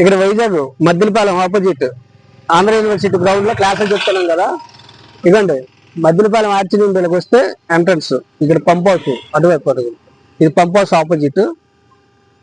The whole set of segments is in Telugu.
ఇక్కడ వైజాగ్ మద్దిలపాలెం ఆపోజిట్ ఆంధ్ర యూనివర్సిటీ గ్రౌండ్లో క్లాసులు చెప్తున్నాం కదా. ఇదండి మద్దిలపాలెం ఆర్చి నుండికి వస్తే ఎంట్రన్స్ ఇక్కడ పంప్ హౌస్ అటువైపు ఇది పంప్ హౌస్ ఆపోజిట్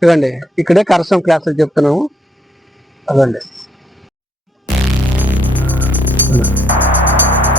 ఇదండి ఇక్కడే కరసం క్లాసులు చెప్తున్నాము. అదండి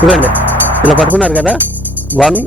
ఇవ్వండి ఇలా పట్టుకున్నారు కదా. వన్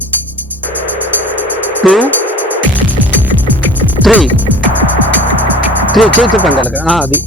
టూ త్రీ త్రీ చేతి పండాలి అది.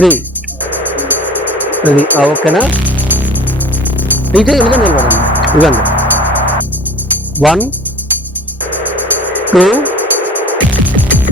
త్రీ. అది ఓకేనా అయితే ఇలాగ నిలబడండి. ఇవ్వండి. One two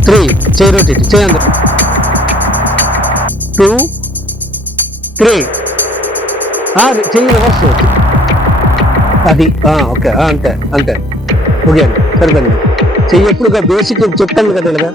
three. చేయి రొట్టి చేయండి టూ త్రీ. చెయ్యి రివర్స్ అది ఆ, ఓకే అంతే అంతే. ఓకే అండి సరిపోయింది. చెయ్యి ఎప్పుడు బేసిక్ చెప్తాను కదా ఇలాగా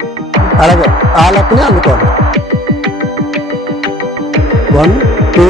అలాగే ఆ లెక్కనే అందుకోవాలి. One two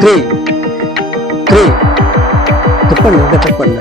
three. త్రీ. చెప్పండి ఇంకా చెప్పండి.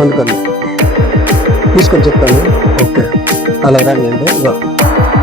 అందుకోండి తీసుకొని చెప్తాను. ఓకే. అలా రండి ఇగో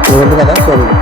ఇది ఉంది కదా చూడండి.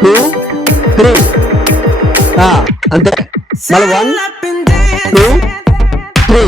Two three. అంతే. మళ్ళీ one two three.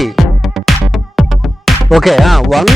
Okay one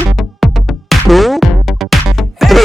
two three.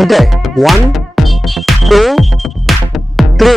అంతే. వన్ టూ త్రీ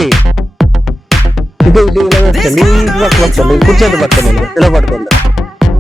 ఇది ఇది ఇలా పెట్టండి ఇది పక్క పట్టుకోండి కూర్చోండి పట్టుకోండి ఇలా పట్టుకోండి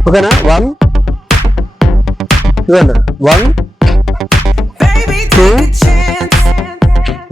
ఓకేనా వన్ ఇవ్వండి వన్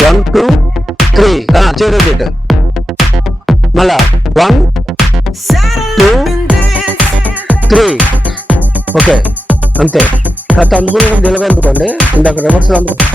వన్ టూ త్రీ చేరు డేట్ మళ్ళా వన్ టూ త్రీ ఓకే అంతే కథ అందుకుని నిలవ అందుకోండి ఇందాక రివర్స్ అందుకో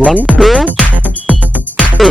వన్ టూ త్రీ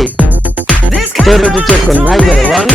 డేట్ చేసుకోండి నాలుగు వన్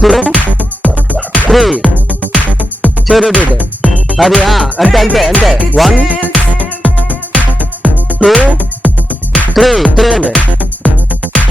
టూ త్రీ చేరు డేట్ అది అంతే అంతే అంతే వన్ టూ త్రీ త్రీ అండి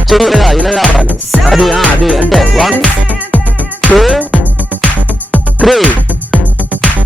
చెయ్యి ఇలా రావాలి అది అది అంటే వన్ టూ త్రీ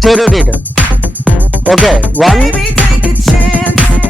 చేరు డేట్ ఓకే వన్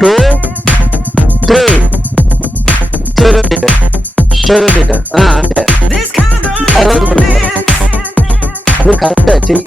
టూ చేరు డేట్ అంటే మీరు కరెక్ట్ చెయ్యి.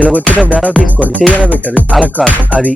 ఇలా వచ్చేటప్పుడు ఎలా తీసుకోండి. చెయ్యాలా పెట్టాలి? అలా కాదు అది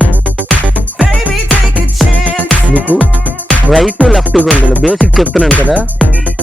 మీకు రైట్ లెఫ్ట్ ఇవ్వండి. బేసిక్ చెప్తున్నాను కదా.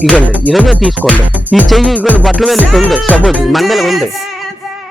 ఇవ్వండి. ఇలాగే తీసుకోండి. ఈ చెయ్యి ఇవ్వండి. బట్టల మీద ఉంది. సపోజ్ మండలి ఉంది.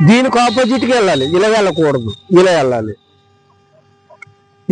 దీనికి ఆపోజిట్గా వెళ్ళాలి. ఇలా వెళ్ళకూడదు. ఇలా వెళ్ళాలి.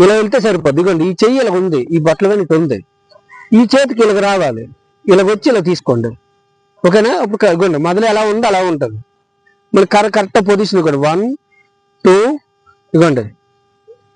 ఇలా వెళ్తే సరిపోద్ది. ఇవ్వండి. ఈ చెయ్యి ఇలా ఉంది. ఈ బట్టల మీద ఉంది. ఈ చేతికి ఇలాగ రావాలి. ఇలాగ వచ్చి ఇలా తీసుకోండి. ఓకేనా? అప్పుడు కనుగొండి మొదలు ఎలా ఉందో అలా ఉంటుంది. మళ్ళీ కర కరెక్ట్ పొజిషన్ ఇవ్వండి వన్ టూ ఇవ్వండి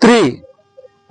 త్రీ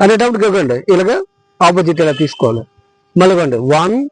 అనేటప్పుడు ఇవ్వండి ఇలాగ ఆపోజిట్ ఇలా తీసుకోవాలి. మళ్ళీ ఇవ్వండి వన్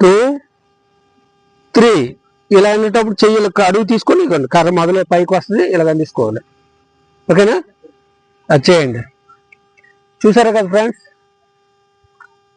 టూ త్రీ ఇలా అనేటప్పుడు చెయ్యి అడుగు తీసుకొని ఇవ్వండి కర్ర మొదలు పైకి వస్తుంది. ఇలాగ తీసుకోవాలి. ఓకేనా? అది చేయండి. చూసారా కదా ఫ్రెండ్స్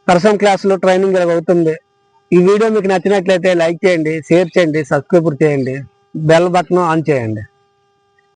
పర్సన్ క్లాస్లో ట్రైనింగ్ ఇలాగ అవుతుంది. ఈ వీడియో మీకు నచ్చినట్లయితే లైక్ చేయండి షేర్ చేయండి సబ్స్క్రైబ్ చేయండి. బెల్ బటన్ ఆన్ చేయండి.